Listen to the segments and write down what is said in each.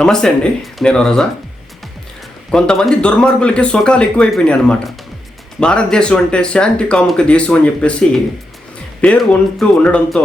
నమస్తే అండి నేను రజా. కొంతమంది దుర్మార్గులకి సుఖాలు ఎక్కువైపోయినాయి అనమాట భారతదేశం అంటే శాంతి కాముక దేశం అని చెప్పేసి పేరు ఉంటూ ఉండడంతో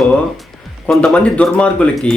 కొంతమంది దుర్మార్గులకి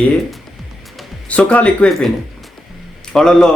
సుఖాలు ఎక్కువైపోయినాయి. వాళ్ళలో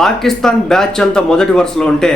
పాకిస్తాన్ బ్యాచ్ అంతా మొదటి వరుసలో ఉంటే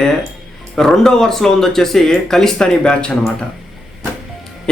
రెండో వరుసలో ఉంది వచ్చేసి ఖలిస్తానీ బ్యాచ్ అనమాట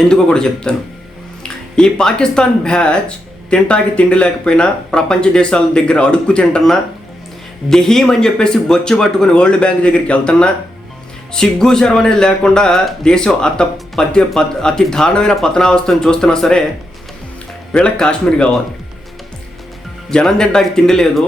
ఎందుకో కూడా చెప్తాను. ఈ పాకిస్తాన్ బ్యాచ్ తింటాకి తిండి లేకపోయినా ప్రపంచ దేశాల దగ్గర అడుక్కు తింటున్నా దెహీం అని చెప్పేసి బొచ్చు పట్టుకుని వరల్డ్ బ్యాంక్ దగ్గరికి వెళ్తున్నా సిగ్గు శర్మ అనేది లేకుండా దేశం అత పతి అతి దారుణమైన పతనావస్థను చూస్తున్నా సరే వీళ్ళకి కాశ్మీర్ కావాలి. జనం తింటాకి తిండి లేదు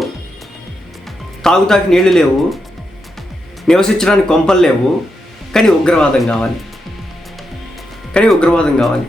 తాగుతాకి నీళ్ళు లేవు నివసించడానికి కొంపలు లేవు కానీ ఉగ్రవాదం కావాలి. కానీ ఉగ్రవాదం కావాలి.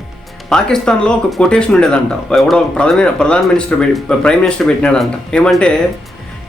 పాకిస్తాన్లో ఒక కొటేషన్ ఉండేదంట. ఎవడో ప్రధాన ప్రధాన మినిస్టర్ పెట్టి- ప్రైమ్ మినిస్టర్ పెట్టినాడంట. ఏమంటే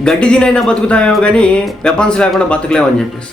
గడ్డి తినైనా బతుకుతామేమో కానీ వెపన్స్ లేకుండా బతకలేమని చెప్పేసి.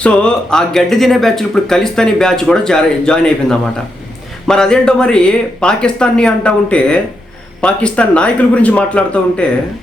సో ఆ గడ్డి తినే బ్యాచ్లు ఇప్పుడు కలిస్తాని బ్యాచ్ కూడా జాయి జాయిన్ అయిపోయింది అనమాట మరి అదేంటో మరి పాకిస్తాన్ని అంటూ ఉంటే పాకిస్తాన్ నాయకుల గురించి మాట్లాడుతూ ఉంటే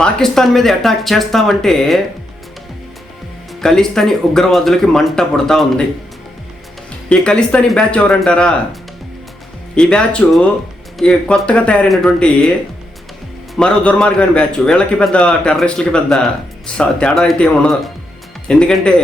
పాకిస్తాన్ మీద అటాక్ చేస్తామంటే ఖలిస్తానీ ఉగ్రవాదులకి మంట పుడతా ఉంది. ఈ ఖలిస్తానీ బ్యాచ్ ఎవరంటారా? ఈ బ్యాచ్ ఈ కొత్తగా తయారైనటువంటి మరో దుర్మార్గమైన బ్యాచ్. వీళ్ళకి పెద్ద టెర్రరిస్టులకి పెద్ద స- తేడా అయితే ఏమి ఉండదు. ఎందుకంటే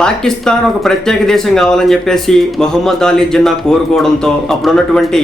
పాకిస్తాన్ ఒక ప్రత్యేక దేశం కావాలని చెప్పేసి మొహమ్మద్ అలీ జిన్నా కోరుకోవడంతో అప్పుడున్నటువంటి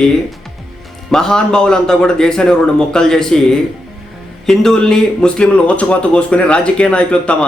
మహానుభావులంతా కూడా దేశాన్ని రెండు ముక్కలు చేసి హిందువుల్ని ముస్లింలను ఊచకోత కోసుకుని రాజకీయ నాయకులు తమ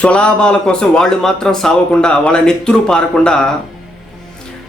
స్వలాభాల కోసం వాళ్ళు మాత్రం సావకుండా వాళ్ళ నెత్తురు పారకుండా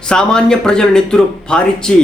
సామాన్య ప్రజల నెత్తురు పారిచ్చి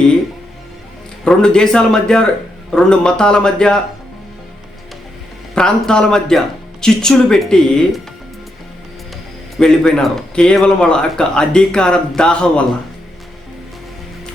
రెండు దేశాల మధ్య రెండు మతాల మధ్య ప్రాంతాల మధ్య చిచ్చులు పెట్టి వెళ్ళిపోయినారు. కేవలం వాళ్ళ యొక్క అధికార దాహం వల్ల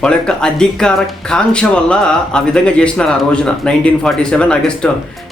వాళ్ళ యొక్క అధికార కాంక్ష వల్ల ఆ విధంగా చేసినారు ఆ రోజున. Nineteen forty seven August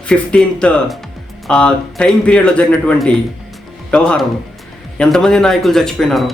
fifteenth ఆ టైం పీరియడ్లో జరిగినటువంటి వ్యవహారంలో ఎంతమంది నాయకులు చచ్చిపోయినారు.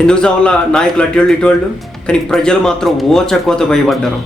ఎందుకు చావాల నాయకులు అటోళ్ళు ఇటోళ్ళు కానీ ప్రజలు మాత్రం ఓచకోత భయపడ్డారు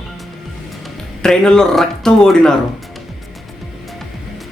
ట్రైన్లలో రక్తం ఓడినారు.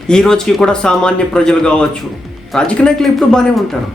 ఈ రోజుకి కూడా సామాన్య ప్రజలు కావచ్చు రాజకీయ నాయకులు ఇప్పుడు బాగానే ఉంటారు.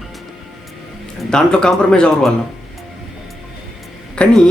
దాంట్లో కాంప్రమైజ్ అవ్వరు వాళ్ళు. కానీ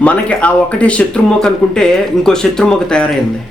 మనకి ఆ ఒక్కటే శత్రుమోక అనుకుంటే ఇంకో శత్రుమోక తయారైంది.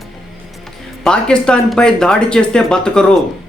పాకిస్తాన్పై దాడి చేస్తే బతకరు.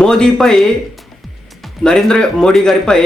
మోదీపై నరేంద్ర మోడీ గారిపై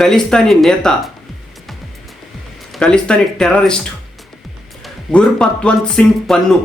ఖలిస్తానీ నేత ఖలిస్తానీ టెర్రరిస్ట్ గురుపత్వంత్ సింగ్ పన్ను.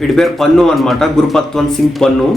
వీడి పేరు పన్ను అనమాట గురుపత్వంత్ సింగ్ పన్ను.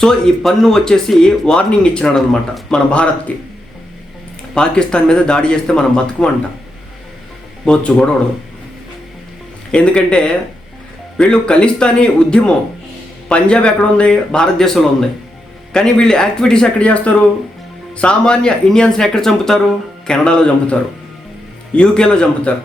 సో ఈ పన్ను వచ్చేసి వార్నింగ్ ఇచ్చినాడు అనమాట మన భారత్కి. పాకిస్తాన్ మీద దాడి చేస్తే మనం బతుకమంట. బొచ్చు కూడా ఉండదు. ఎందుకంటే వీళ్ళు ఖలిస్తానీ ఉద్యమం. పంజాబ్ ఎక్కడ ఉంది భారతదేశంలో ఉంది. కానీ వీళ్ళు యాక్టివిటీస్ ఎక్కడ చేస్తారు? సామాన్య ఇండియన్స్ని ఎక్కడ చంపుతారు? కెనడాలో చంపుతారు. యూకేలో చంపుతారు.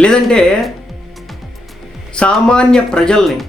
లేదంటే సామాన్య ప్రజల్ని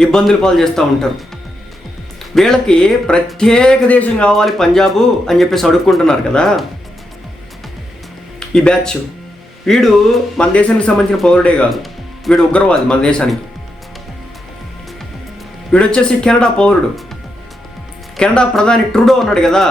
ఇబ్బందులు పాలు చేస్తూ ఉంటారు. వీళ్ళకి ప్రత్యేక దేశం కావాలి పంజాబు అని చెప్పేసి అడుక్కుంటున్నారు కదా. ఈ బ్యాచ్. వీడు మన దేశానికి సంబంధించిన పౌరుడే కాదు. వీడు ఉగ్రవాది మన దేశానికి. వీడు వచ్చేసి కెనడా పౌరుడు. కెనడా ప్రధాని ట్రూడో ఉన్నాడు కదా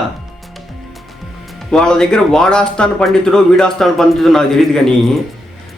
వాళ్ళ దగ్గర వాడాస్థాన పండితుడు వీడాస్థాన పండితుడు నాకు తెలియదు కానీ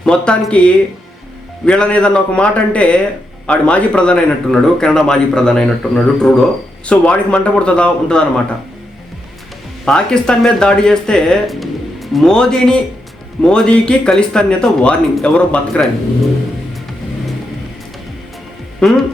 మొత్తానికి వీళ్ళని ఏదన్నా ఒక మాట అంటే వాడు మాజీ ప్రధాని అయినట్టున్నాడు కెనడా మాజీ ప్రధాని అయినట్టున్నాడు ట్రూడో. సో వాడికి మంట పుడుతుందా ఉంటుందన్నమాట. పాకిస్తాన్ మీద దాడి చేస్తే మోదీని మోదీకి ఖలిస్తాన్ నేత వార్నింగ్ ఎవరో బతకరాని.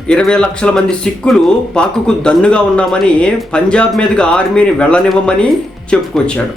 ఇరవై లక్షల మంది సిక్కులు పాకుకు దన్నుగా ఉన్నామని పంజాబ్ మీదుగా ఆర్మీని వెళ్ళనివ్వమని చెప్పుకొచ్చాడు.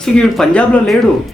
సో వీడు పంజాబ్లో లేడు.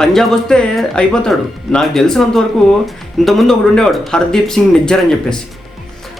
పంజాబ్ వస్తే అయిపోతాడు. నాకు తెలిసినంత వరకు ఇంతకుముందు ఒకడు ఉండేవాడు హర్దీప్ సింగ్ నిజ్జర్ అని చెప్పేసి.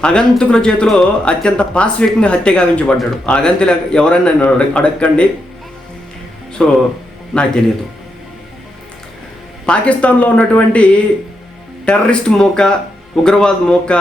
అగంతుకుల చేతిలో అత్యంత పాశ్వికంగా హత్య గావించబడ్డాడు. అగంతులు ఎవరైనా నన్ను అడగ అడగండి సో నాకు తెలియదు. పాకిస్తాన్లో ఉన్నటువంటి టెర్రరిస్ట్ మోకా ఉగ్రవాద మోక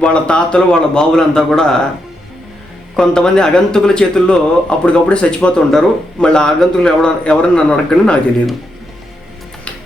వాళ్ళ తాతలు వాళ్ళ బావులంతా కూడా కొంతమంది అగంతుకుల చేతుల్లో అప్పటికప్పుడే చచ్చిపోతూ ఉంటారు. మళ్ళీ ఆ అగంతుకులు ఎవడ ఎవరని నన్ను అడగండి నాకు తెలియదు.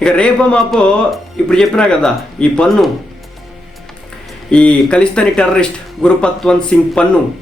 ఇక రేపో మాపో ఇప్పుడు చెప్పినా కదా ఈ పన్ను ఈ ఖలిస్తానీ టెర్రరిస్ట్ గురుపత్వంత్ సింగ్ పన్ను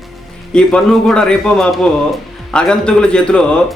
ఈ పన్ను కూడా రేపో మాపో అగంతుకుల చేతిలో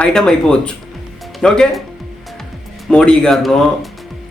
ఐటమ్ అయిపోవచ్చు. ఓకే? మోడీ గారినో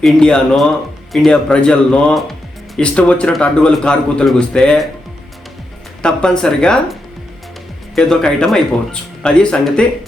ఇండియానో ఇండియా ప్రజలను ఇష్టం వచ్చినట్టు అడ్డుగోలు కారు కూతలు తప్పనిసరిగా ఏదో ఒక ఐటమ్ అయిపోవచ్చు. అది సంగతి.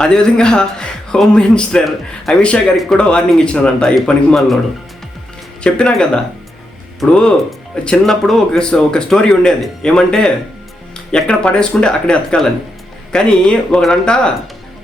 అదేవిధంగా హోమ్ మినిస్టర్ అమిత్ షా గారికి కూడా వార్నింగ్ ఇచ్చినారంట ఈ పనికిమాలనోడు. చెప్పినా కదా ఇప్పుడు చిన్నప్పుడు ఒక ఒక స్టోరీ ఉండేది. ఏమంటే ఎక్కడ పడేసుకుంటే అక్కడే ఎతకాలని కానీ ఒకడంట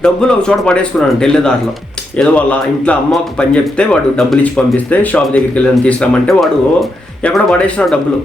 డబ్బులు ఒక చోట పడేసుకున్నాడు వెళ్ళేదారిలో ఏదో వాళ్ళ ఇంట్లో అమ్మ ఒక పని చెప్తే వాడు డబ్బులు ఇచ్చి పంపిస్తే షాప్ దగ్గరికి వెళ్ళి తీసుకురామంటే వాడు ఎక్కడో పడేసిన డబ్బులు.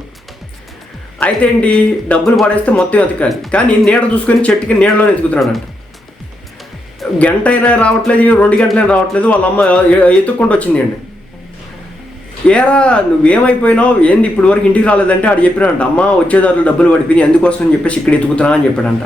అయితే ఏంటి? డబ్బులు పడేస్తే మొత్తం ఎతకాలి కానీ నీడ చూసుకొని చెట్టుకి నీడలో ఎతుకుతున్నాడంట గంట అయినా రావట్లేదు రెండు గంటలైనా రావట్లేదు వాళ్ళ అమ్మ ఎత్తుక్కుంటూ వచ్చింది అండి ఏరా నువ్వేమైపోయినావు? ఏంది ఇప్పుడు వరకు ఇంటికి రాలేదంటే ఆడు చెప్పినంట అమ్మ వచ్చేదారులు డబ్బులు పడిపోయి ఎందుకోసం అని చెప్పేసి ఇక్కడ ఎత్తుకుతున్నా అని చెప్పాడంట.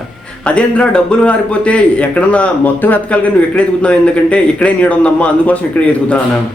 అదేంద్రా డబ్బులు మారిపోతే ఎక్కడన్నా మొత్తం ఎతకాలి నువ్వు ఎక్కడ ఎత్తుకుతున్నావు? ఎందుకంటే ఇక్కడే నీడ ఉందమ్మా అందుకోసం ఇక్కడే ఎత్తుకుతున్నా అన్నాడు.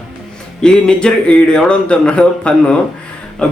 ఈ నిజ్జర్ ఈడు ఎవడంతో ఉన్నాడో పన్ను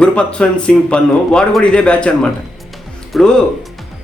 గురుపత్వన్ సింగ్ పన్ను వాడు కూడా ఇదే బ్యాచ్ అనమాట ఇప్పుడు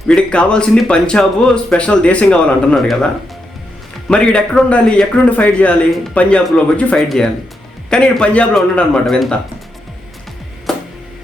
వీడికి కావాల్సింది పంజాబ్ స్పెషల్ దేశం కావాలంటున్నాడు కదా. మరి వీడు ఎక్కడ ఉండాలి? ఎక్కడుండి ఫైట్ చేయాలి? పంజాబ్లోకి వచ్చి ఫైట్ చేయాలి. కానీ వీడు పంజాబ్లో ఉండడు అనమాట వింత.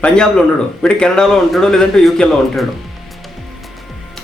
పంజాబ్లో ఉండడు. వీడు కెనడాలో ఉంటాడు లేదంటే యూకేలో ఉంటాడు.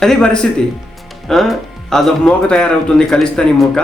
అది పరిస్థితి. అదొక మోక తయారవుతుంది ఖలిస్తానీ మోక.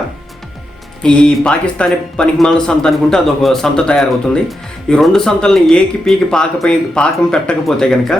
ఈ పాకిస్తానీ పనికిమాల సంత అనుకుంటే అదొక సంత తయారవుతుంది. ఈ రెండు సంతల్ని ఏకి పీకి పాకపై పాకం పెట్టకపోతే కనుక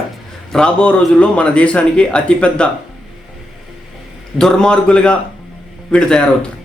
రాబో రోజుల్లో మన దేశానికి అతిపెద్ద దుర్మార్గులుగా వీడు తయారవుతారు